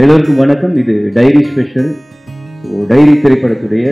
எல்லோருக்கும் வணக்கம். இது டைரி ஸ்பெஷல். ஸோ டைரி திரைப்படத்துடைய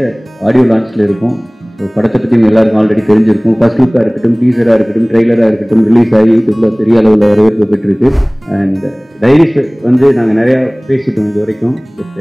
ஆடியோ லான்ச்சில் இருக்கும். ஸோ படத்தை பற்றி எல்லாருக்கும் ஆல்ரெடி தெரிஞ்சிருக்கும். ஃபர்ஸ்ட் லுக்காக இருக்கட்டும் டீசராக இருக்கட்டும் ட்ரெய்லராக இருக்கட்டும் ரிலீஸ் ஆகி யூடியூப்பில் பெரிய அளவில் வரவேற்பு பெற்றிருக்கு. அண்ட் டைரி வந்து நாங்கள் நிறையா பேசிட்டோம் இது வரைக்கும். பட்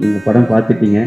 நீங்கள் படம் பார்த்துட்டீங்க.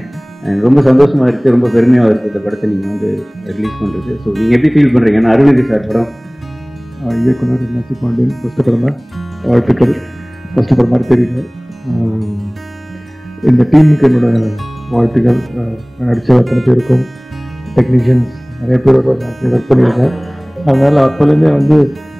அண்ட் ரொம்ப சந்தோஷமாக இருக்குது ரொம்ப பெருமையாக இருக்குது இந்த படத்தை நீங்கள் வந்து ரிலீஸ் பண்ணுறது ஸோ நீங்கள் எப்படி ஃபீல் பண்ணுறீங்க ஏன்னா அருணகிரி சார் படம். இயக்குனர் நசி பாண்டியன் ஃபஸ்ட்டு படம்? தான் வாழ்த்துக்கள். ஃபஸ்ட்டு படம் மாதிரி தெரியுது. இந்த டீமுக்கு என்னோட வாழ்த்துக்கள். நடித்த அத்தனை பேருக்கும் டெக்னீஷியன்ஸ் நிறைய பேரோட நான் ஒர்க் பண்ணியிருக்கேன். அதனால் அப்போலேருந்தே வந்து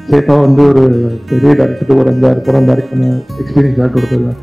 சேஃபாக வந்து ஒரு பெரிய டேரக்டருக்கு ஒரு அஞ்சாறு படம் டேரக்ட் பண்ண எக்ஸ்பீரியன்ஸ் டேரக்டர் கொடுத்துருக்கேன்.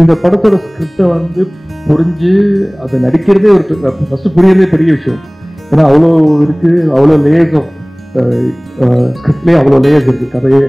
இந்த படத்தோட ஸ்கிரிப்டை வந்து புரிஞ்சு அதை நடிக்கிறதே ஒரு ஃபஸ்ட்டு புரியறதே பெரிய விஷயம். ஏன்னா அவ்வளோ இருக்குது அவ்வளோ லேயர்ஸ் ஆஃப் ஸ்கிரிப்ட்லேயே அவ்வளோ லேயர்ஸ் இருக்குது கதையே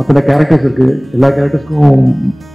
அத்தனை கேரக்டர்ஸ் இருக்குது எல்லா கேரக்டர்ஸ்க்கும்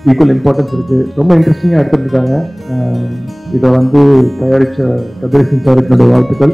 ஈக்குவல் இம்பார்ட்டன்ஸ் இருக்குது ரொம்ப இன்ட்ரெஸ்டிங்காக எடுத்துருக்காங்க அஹ் இதை வந்து தயாரித்த கதிரேசன் சார் என்னுடைய வாழ்த்துக்கள்.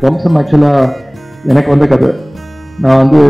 வம்சம் ஆக்சுவலாக எனக்கு வந்த கதை. நான் வந்து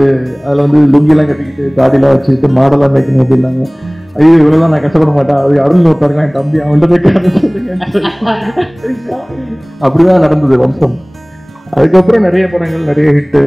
அதில் வந்து லுங்கிலாம் கட்டிக்கிட்டு தாடிலாம் வச்சுக்கிட்டு மாடலாக நினைக்கணும் அப்படின்னாங்க. ஐயோ இவ்வளோலாம் நான் கஷ்டப்பட மாட்டேன். அது அருள் ஒருத்தருங்க என் தம்பி. அவன்கிட்ட போய் அப்படிதான் நடந்தது வம்சம். அதுக்கப்புறம் நிறைய படங்கள் நிறைய ஹிட்டு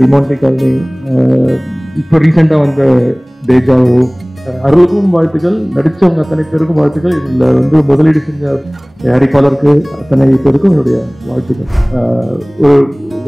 டிமாண்டி காலனி இப்போ ரீசெண்டாக வந்த தேஜாவோ அருளுக்கும் வாழ்த்துக்கள். நடித்தவங்க அத்தனை பேருக்கும் வாழ்த்துக்கள். இதில் வந்து முதலீடு செஞ்ச தயாரிப்பாளருக்கு அத்தனை பேருக்கும் என்னுடைய வாழ்த்துக்கள். ஒரு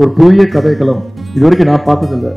ஒரு புதிய கதைக்களம். இது வரைக்கும் நான் பார்த்ததில்லை.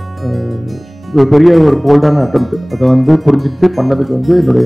ஒரு பெரிய ஒரு போல்டான அட்டம் அதை வந்து புரிஞ்சுக்கிட்டு பண்ணதுக்கு வந்து என்னுடைய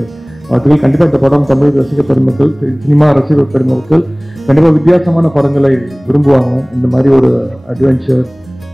வாழ்த்துக்கள். கண்டிப்பாக இந்த படம் தமிழ் ரசிக பெருமக்கள் சினிமா ரசிக பெருமக்கள் கண்டிப்பாக வித்தியாசமான படங்களை விரும்புவாங்க. இந்த மாதிரி ஒரு அட்வென்ச்சர்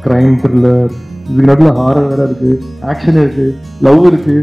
க்ரைம் த்ரில்லர் இதுக்கு நடுவில் ஹாரர் வேற இருக்கு ஆக்ஷன் இருக்கு லவ் இருக்கு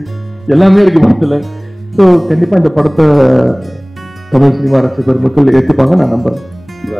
எல்லாமே இருக்கு படத்துல. ஸோ கண்டிப்பா இந்த படத்தை தமிழ் சினிமா ரசிகர் பெருமக்கள் ஏற்றுப்பாங்க நான் நம்புறேன்.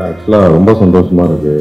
ஆக்சுவலாக ரொம்ப சந்தோஷமா இருக்கு.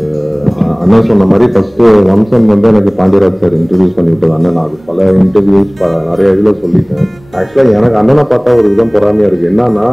அஹ் அண்ணன் சொன்ன மாதிரி ஃபர்ஸ்ட் வம்சன் வந்து எனக்கு பாண்டியராஜ் சார் இன்ட்ரடியூஸ் பண்ணி விட்டது அண்ணன். நான் அது பல இன்டர்வியூஸ் நிறைய இதில் சொல்லிட்டேன். ஆக்சுவலாக எனக்கு அண்ணனை பார்த்தா ஒரு விதம் பொறாமையா இருக்கு. என்னன்னா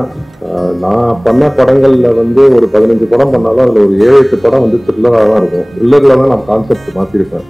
நான் பண்ண படங்கள்ல வந்து ஒரு பதினஞ்சு படம் பண்ணாலும் அதுல ஒரு ஏழு எட்டு படம் வந்து த்ரில்லராக தான் இருக்கும். த்ரில்லரில் தான் நான் கான்செப்ட் மாத்திருப்பேன்.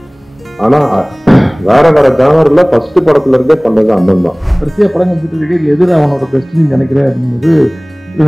ஆனா வேற வேற ஜானர்ல ஃபர்ஸ்ட் படத்துல இருந்தே பண்ணது அண்ணன் தான். கடைசியா படம் வந்துட்டு இருக்கு எது நான் அவனோட பெஸ்ட் நினைக்கிறேன் அப்படிங்கிறது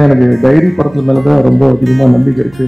எனக்கு டைரி படத்துல மேல தான் ரொம்ப அதிகமா நம்பிக்கை இருக்கு.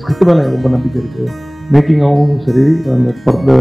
ஸ்கிரிப்ட் மேல ரொம்ப நம்பிக்கை இருக்கு. மேக்கிங்காகவும் சரி அந்த படத்துல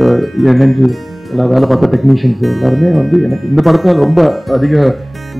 அஹ், இணைஞ்சு எல்லா வேலை பார்த்த டெக்னீஷியன்ஸ் எல்லாருமே வந்து எனக்கு இந்த படத்துல ரொம்ப அதிக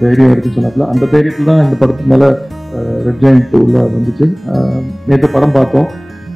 தைரியம் இருக்குன்னு சொன்னாப்புல. அந்த தைரியத்துல தான் இந்த படத்து மேல ரெட் ஜெயிண்ட் உள்ள வந்துச்சு. நேற்று படம் பார்த்தோம்.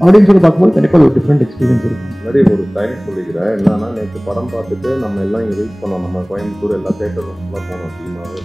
ஆடியன்ஸோட பார்க்கும்போது கண்டிப்பா ஒரு டிஃப்ரெண்ட் எக்ஸ்பீரியன்ஸ் இருக்கும். முன்னாடி ஒரு தேங்க்ஸ் சொல்லிக்கிறேன். என்னன்னா நேற்று படம் பார்த்துட்டு நம்ம எல்லாம் இங்கே வெயிட் பண்ணோம். நம்ம கோயம்புத்தூர் எல்லா தேட்டரும் ஃபுல்லாக போனோம். டீமாகவே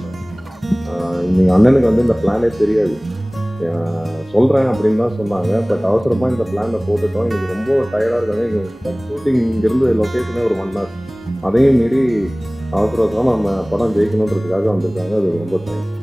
இன்னைக்கு அண்ணனுக்கு வந்து இந்த பிளானே தெரியாது. ஆஹ் சொல்றேன் அப்படின்னு தான் சொன்னாங்க. பட் அவசரமா இந்த பிளானை போட்டுட்டோம். இன்னைக்கு ரொம்ப டயர்டாக இருக்காங்க. இங்கே ஷூட்டிங் இங்கேருந்து லொக்கேஷனே ஒரு ஒன் ஹவர் அதையும் மீறி அவசர அவசரமா நம்ம படம் ஜெயிக்கணுன்றதுக்காக வந்திருக்காங்க. அது ரொம்ப தேங்க்ஸ்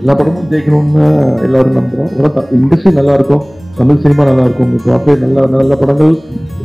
எல்லா படமும் ஜெயிக்கணும்னு எல்லாரும் நம்புறோம். இண்டஸ்ட்ரி நல்லா இருக்கும். தமிழ் சினிமா நல்லா இருக்கும். இப்போ அப்படியே நல்ல நல்ல படங்கள்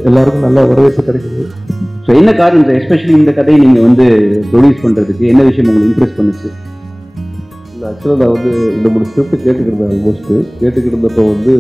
எல்லாருக்கும் நல்ல வரவேற்பு கிடைக்குது. ஸோ என்ன காரணம் சார் எஸ்பெஷலி இந்த கதையை நீங்கள் வந்து ப்ரொடியூஸ் பண்ணுறதுக்கு என்ன விஷயம் உங்களுக்கு இம்ப்ரெஸ் பண்ணுச்சு? ஆக்சுவலாக நான் வந்து இந்த மூணு ஸ்கிரிப்ட் கேட்டுக்கிருந்தேன் ஆல்மோஸ்ட் கேட்டுக்கிட்டு இருந்தப்போ வந்து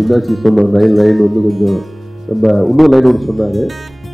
இந்தாச்சி சொன்ன லைன் லைன் வந்து கொஞ்சம் நம்ம இன்னொரு லைன் ஒன்று சொன்னார்.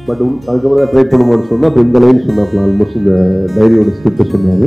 பட் அதுக்கப்புறம் ட்ரை பண்ணும்போது சொன்னால் அப்போ இந்த லைன் சொன்னாப்ல ஆல்மோஸ்ட் இந்த டைரியோட ஸ்கிரிப்டை சொன்னார்.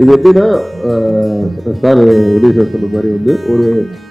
இது எப்படின்னா சார் உதய சார் சொன்ன மாதிரி வந்து ஒரு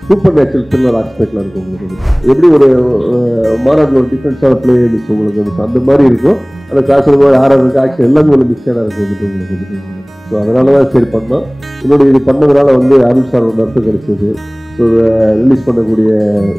சூப்பர் நேச்சுரல் த்ரில்லர் ஆஸ்பெக்டில் இருக்கும் உங்களுக்கு. எப்படி ஒரு மாநாட்டில் ஒரு டிஃப்ரென்ஸான பிளே இருந்துச்சு உங்களுக்கு வந்து அந்த மாதிரி இருக்கும். அந்த காசு ஆறாவது ஆக்ஷன் எல்லாமே ஒரு மிக்சடாக இருக்கும் வந்துட்டு உங்களுக்கு வந்துட்டு ஸோ அதனால தான் சரி பண்ணோம். இன்னொரு இது பண்ணதுனால வந்து அருண் சார் ஒரு அர்த்தம் கிடைச்சது. ஸோ ரிலீஸ் பண்ணக்கூடிய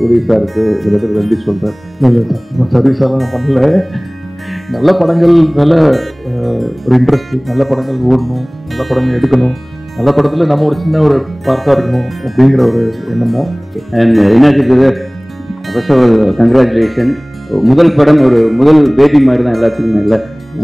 உதவி சாருக்கு இந்த ரிலீஸ் பண்ணுறேன் சொல்கிறேன் சர்வீஸ் நான் பண்ணல. நல்ல படங்கள் நல்ல ஒரு இன்ட்ரெஸ்ட் நல்ல படங்கள் ஓடணும் நல்ல படங்கள் எடுக்கணும் நல்ல படத்துல நம்ம ஒரு சின்ன ஒரு பார்ட்டா இருக்கணும் அப்படிங்கிற ஒரு எண்ணம் தான். அண்ட் என்னாச்சு ஃபர்ஸ்ட் ஆஃப் ஆல் கங்க்ராச்சுலேஷன் முதல் படம் ஒரு முதல் பேபி மாதிரி தான் எல்லாத்துக்குமே இல்லை.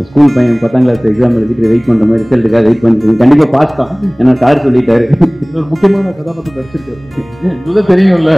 ஸ்கூல் பையன் பத்தாம் கிளாஸ் எக்ஸாம் எழுதிட்டு வெயிட் பண்ணுற மாதிரி ரிசல்ட்டுக்காக வெயிட் பண்ணிட்டு கண்டிப்பாக பாஸ் தான். ஏன்னா சார் சொல்லிட்டாரு. ஒரு முக்கியமான கதாபாத்திரம் நடிச்சிருக்காரு. இதுதான் தெரியும்ல.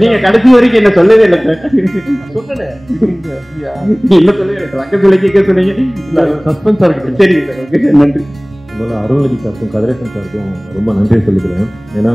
நீங்க கடைசி வரைக்கும் என்ன சொல்லவே இல்லை சார் சொன்னேன் என்ன சொல்லவே அங்கே சொல்லி கேட்க சொன்னீங்க. சஸ்பென்ஸா இருக்கு சார் நன்றி. முதல்ல அருள்நிதி சாருக்கும் கதிரேசன் சாருக்கும் ரொம்ப நன்றி சொல்லிக்கிறேன். ஏன்னா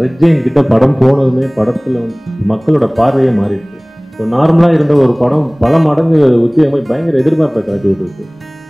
ரெட் ஜெயின் கிட்ட படம் போனதுமே படத்துல மக்களோட பார்வையே மாறிடுச்சு. ஸோ நார்மலாக இருந்த ஒரு படம் பல மடங்கு உத்தியமாய் பயங்கர எதிர்பார்ப்பை கலட்டி விட்டுருக்கு.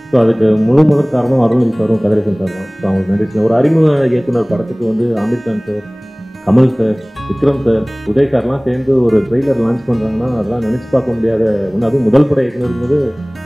ஸோ அதுக்கு முழு முதல் காரணம் அருள்நிதி சாரும் கதிரேசன் சார் தான் ஸோ அவங்களுக்கு நன்றி ஒரு அறிமுக இயக்குனர் படத்துக்கு வந்து Aamir Khan sir Kamal sir Vikram sir Uday சார்லாம் சேர்ந்து ஒரு ட்ரெய்லர் லான்ச் பண்ணுறாங்கன்னா அதெல்லாம் நினச்சி பார்க்க முடியாத ஒன்று அதுவும் முதல் பட இயக்குனர் போது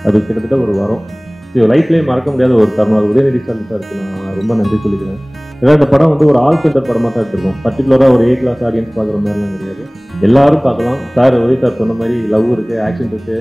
அது கிட்டத்தட்ட ஒரு வரும். ஸோ லைஃப்லேயே மறக்க முடியாத ஒரு தருணம். அது உதயநிதி ஸ்டாலின் சாருக்கு நான் ரொம்ப நன்றி சொல்லிக்கிறேன். ஏன்னா இந்த படம் வந்து ஒரு ஆல் சென்டர் படமாக தான் எடுத்திருக்கோம். பர்டிகுலராக ஒரு ஏ கிளாஸ் ஆடியன்ஸ் பார்க்குற மாதிரிலாம் கிடையாது. எல்லாரும் பார்க்கலாம். சார் உதய் சார் சொன்ன மாதிரி லவ் இருக்குது ஆக்ஷன் இருக்குது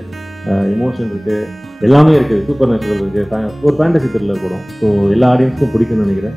எமோஷன் இருக்குது எல்லாமே இருக்குது சூப்பர் நேச்சுரல் இருக்குது ஒரு ஃபேண்டசி த்ரில்லர் படம். ஸோ எல்லா ஆடியன்ஸுக்கும் பிடிக்கும்னு நினைக்கிறேன்.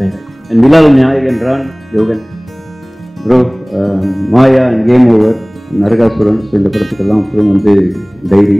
தேங்க்ஸ் And நாயகன் Ron Yohann. Bro Maya Game Over Naragasooran so இந்த படத்துக்கெல்லாம் அப்புறம் வந்து டைரி.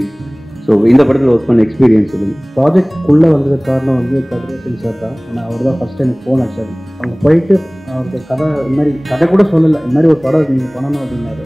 ஸோ இந்த படத்தில் ஒர்க் பண்ண எக்ஸ்பீரியன்ஸ் சொல்லுங்கள் ப்ராஜெக்ட்குள்ளே வந்தது காரணம் வந்து கதிரேசன் சார் தான். நான் அவர் தான் ஃபஸ்ட் டைம் ஃபோன் அடிச்சார் அவங்க போயிட்டு அவருக்கு கதை இந்த மாதிரி கதை கூட சொல்லலை. இந்த மாதிரி ஒரு படம் நீங்கள் பண்ணணும் அப்படின்னாரு.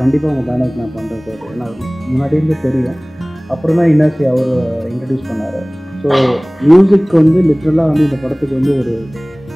கண்டிப்பாக உங்கள் பேனருக்கு நான் பண்ணுறேன் சார் ஏன்னா முன்னாடி இருந்து தெரியும். அப்புறம் தான் இன்னாசி அவர் இன்ட்ரடியூஸ் பண்ணார். ஸோ மியூசிக் வந்து லிட்ரலாக வந்து இந்த படத்துக்கு வந்து ஒரு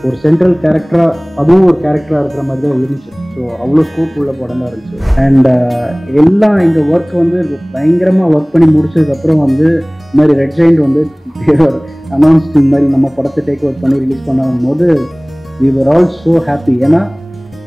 ஒரு சென்ட்ரல் கேரக்டராக அதுவும் ஒரு கேரக்டராக இருக்கிற மாதிரி தான் இருந்துச்சு. ஸோ அவ்வளோ ஸ்கோப் உள்ள படமாக இருந்துச்சு. அண்ட் uh, எல்லாம் இந்த ஒர்க் வந்து பயங்கரமாக ஒர்க் பண்ணி முடிச்சதுக்கப்புறம் வந்து இந்த மாதிரி ரெட் ஜெயிண்ட் வந்து அனௌன்ஸ் இந்த மாதிரி நம்ம படத்தை டேக் ஓவர் பண்ணி ரிலீஸ் பண்ணும் போது we were all so happy ஏன்னா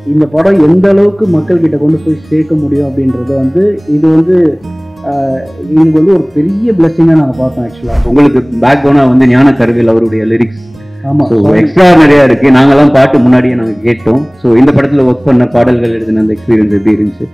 இந்த படம் எந்த அளவுக்கு மக்கள்கிட்ட கொண்டு போய் சேர்க்க முடியும் அப்படின்றது வந்து இது வந்து uh, ஆஹ், வந்து ஒரு பெரிய பிளெஸிங்காக நாங்கள் பார்த்தோம் ஆக்சுவலாக உங்களுக்கு பேக் போனால் வந்து ஞான கருவில் அவருடைய லிரிக்ஸ் எக்ஸ்ட்ரா நிறையா இருக்கு. நாங்கெல்லாம் பாட்டு முன்னாடியே நாங்கள் கேட்டோம். ஸோ இந்த படத்தில் ஒர்க் பண்ண பாடல்கள் எழுதின அந்த எக்ஸ்பீரியன்ஸ் எப்படி இருந்துச்சு?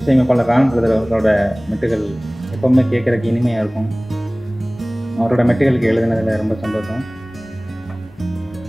இசையமைப்பாளர் ராம் பிரதர் அவரோட மெட்டுகள் எப்பவுமே கேட்குறதுக்கு இனிமையாக இருக்கும். அவரோட மெட்டுகளுக்கு எழுதுனதில் ரொம்ப சந்தோஷம்.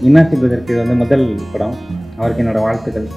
இன்னாசி பிரதருக்கு இது வந்து முதல் படம். அவருக்கு என்னோட வாழ்த்துக்கள்.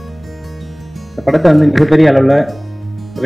இந்த படத்தை வந்து மிகப்பெரிய அளவில்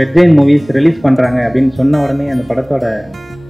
ரெட் ஜெயின் மூவிஸ் ரிலீஸ் பண்ணுறாங்க அப்படின்னு சொன்ன உடனே அந்த படத்தோட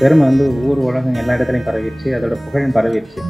பெருமை வந்து ஊர் உலகம் எல்லா இடத்துலையும் பரவிடுச்சு. அதோட புகழும் பரவிடுச்சு.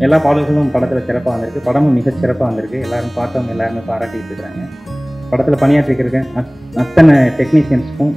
எல்லா பாடல்களும் படத்தில் சிறப்பாக வந்திருக்கு. படமும் மிக சிறப்பாக வந்திருக்கு. எல்லாரும் பார்த்தவங்க எல்லாருமே பாராட்டிட்டு இருக்கிறாங்க. படத்தில் பணியாற்றிருக்க அத்- அத்தனை டெக்னீஷியன்ஸ்க்கும்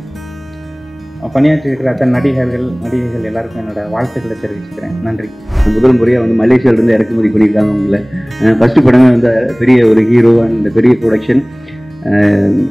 பணியாற்றியிருக்கிற அத்தனை நடிகர்கள் நடிகைகள் எல்லாருக்கும் என்னோட வாழ்த்துக்களை தெரிவிச்சுக்கிறேன். நன்றி. முதல் முறையாக வந்து மலேசியாவிலேருந்து இறக்குமதி பண்ணியிருக்காங்க உங்களை. ஃபஸ்ட்டு படமே வந்து பெரிய ஒரு ஹீரோ அண்ட் பெரிய ப்ரொடக்ஷன்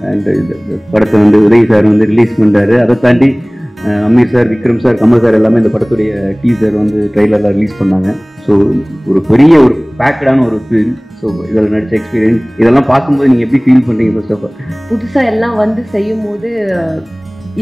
அண்ட் படத்தை வந்து உதய் சார் வந்து ரிலீஸ் பண்ணுறாரு அதை தாண்டி Aamir sir Vikram sir Kamal sir எல்லாமே இந்த படத்துடைய டீசர் வந்து ட்ரெய்லரில் ரிலீஸ் பண்ணாங்க. ஸோ ஒரு பெரிய ஒரு பேக்கடான ஒரு ஃபீல் ஸோ இதில் நடிச்ச எக்ஸ்பீரியன்ஸ் இதெல்லாம் பார்க்கும்போது நீங்கள் எப்படி ஃபீல் பண்ணுறீங்க ஃபர்ஸ்ட் ஆஃப் ஆல் புதுசாக எல்லாம் வந்து செய்யும் போது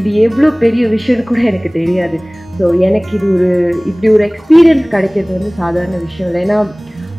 இது எவ்வளோ பெரிய விஷயம்னு கூட எனக்கு தெரியாது. ஸோ எனக்கு இது ஒரு இப்படி ஒரு எக்ஸ்பீரியன்ஸ் கிடைக்கிறது வந்து சாதாரண விஷயம் இல்லை. ஏன்னா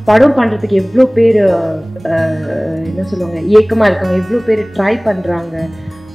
படம் பண்ணுறதுக்கு எவ்வளோ பேர் என்ன சொல்லுவாங்க இயக்கமாக இருக்காங்க எவ்வளோ பேர் ட்ரை பண்ணுறாங்க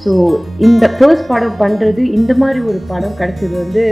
ஸோ இந்த ஃபர்ஸ்ட் படம் பண்ணுறது இந்த மாதிரி ஒரு படம் கிடைச்சது வந்து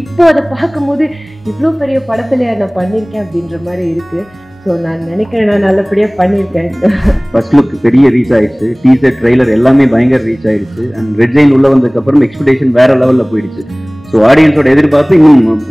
இப்போ அதை பார்க்கும்போது இவ்வளோ பெரிய படத்துல நான் பண்ணியிருக்கேன் அப்படின்ற மாதிரி இருக்குது ஸோ நான் நினைக்கிறேன் நான் நல்லபடியாக பண்ணியிருக்கேன். ஃபர்ஸ்ட் லுக் பெரிய ரீச் ஆயிடுச்சு. டீசர் ட்ரெய்லர் எல்லாமே பயங்கர ரீச் ஆயிடுச்சு. அண்ட் ரெட் ஜெயின் உள்ள வந்ததுக்கு அப்புறம் எக்ஸ்பெக்டேஷன் வேற லெவல்ல போயிடுச்சு. ஸோ ஆடியன்ஸோட எதிர்பார்ப்பு இன்னும்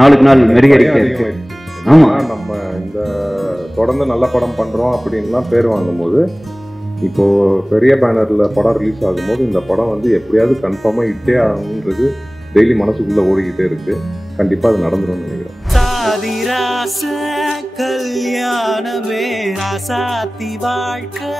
நாளுக்கு நாள் மெருகேறிக்க இருக்கு. ஆமா. ஆமா நம்ம இந்த தொடர்ந்து நல்ல படம் பண்றோம் அப்படின்லாம் பேர் வாங்கும்போது இப்போ பெரிய பேனர்ல படம் ரிலீஸ் ஆகும்போது இந்த படம் வந்து எப்படியாவது கன்ஃபார்மா இட்டே ஆகுன்றது டெய்லி மனசுக்குள்ள ஓடிக்கிட்டே இருக்கு. கண்டிப்பா அது நடந்துடும் நினைக்கிறேன். சாதிராச கல்யாணமே ராசாத்தி வாழ்க்கை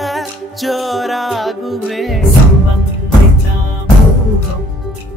ஜோராகுமே.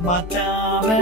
மத்தாவே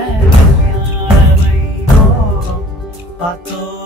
பத்தோ